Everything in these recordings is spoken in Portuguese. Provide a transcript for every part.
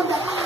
Thank you.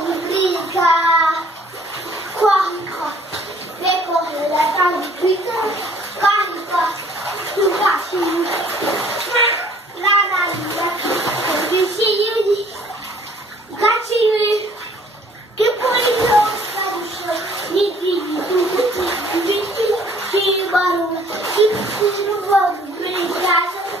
tiro voando, brincadeira.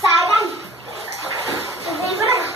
Sai daí. Vem pra cá.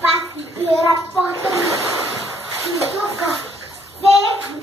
Passe a porta do carro. Vem aqui.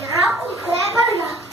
Não, não é pra